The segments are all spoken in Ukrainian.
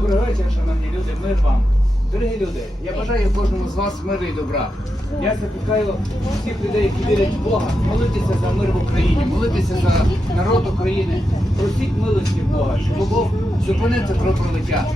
вечір, шановні люди, мир вам. Дорогі люди, я бажаю кожному з вас миру і добра. Я закликаю всіх людей, які вірять в Бога, молитися за мир в Україні, молитися за народ України. Просіть милості в Бога, щоб Бог зупинив це пролиття.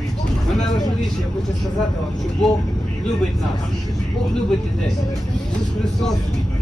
Но найважливіше, я хочу сказати вам, що Бог любить нас. Бог любить дітей. Ісус Христос,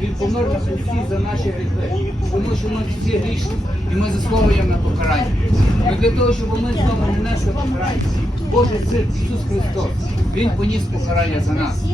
Він помер на хресті за наші гріхи, тому що ми всі грішні і ми заслуговуємо на покарання. І для того, щоб ми з вами не несли покарання, Божий син Ісус Христос, Він поніс покарання за нас.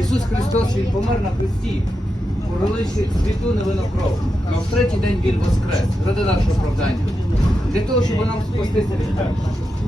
Ісус Христос, Він помер на хресті, проливши світу невинну кров. В третій день Він воскрес, ради нашого оправдання. Для того, щоб нам спастися від.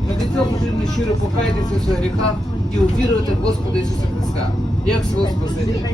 Но для цього потрібно щиро покаятися в своїх гріхах і увірувати в Господа Ісуса Христа, як свого Спасителя.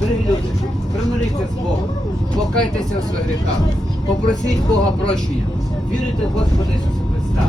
Дорогі люди, примиріться з Богом, покайтеся у своїх гріхах, попросіть Бога прощення, вірите в Господа Ісуса Христа,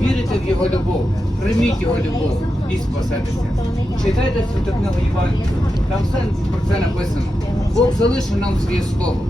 вірите в Його любов, прийміть Його любов і спасетеся. Читайте святу книгу Євангелія, там все про це написано. Бог залишив нам своє слово.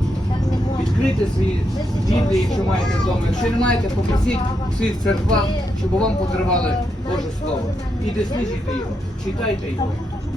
Відкрийте свої біблії, якщо маєте вдома. Якщо не маєте, попросіть в своїх церквах, щоб вам подарували Боже Слово. І досліджуйте його, читайте його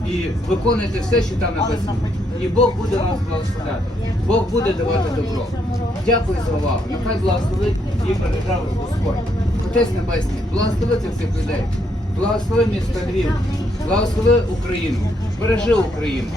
і виконуйте все, що там написано. І Бог буде нас благословляти. Бог буде давати добро. Дякую за увагу. Нехай благословить і бережав Господь. Отець Небесний, благослови цих всіх людей. Благослови місто Львів, благослови Україну, бережи Україну.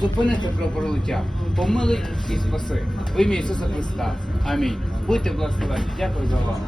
Зупини це кровопролиття, помили і спаси. В ім'я Ісуса Христа. Амінь. Будьте благословені. Дякую за увагу.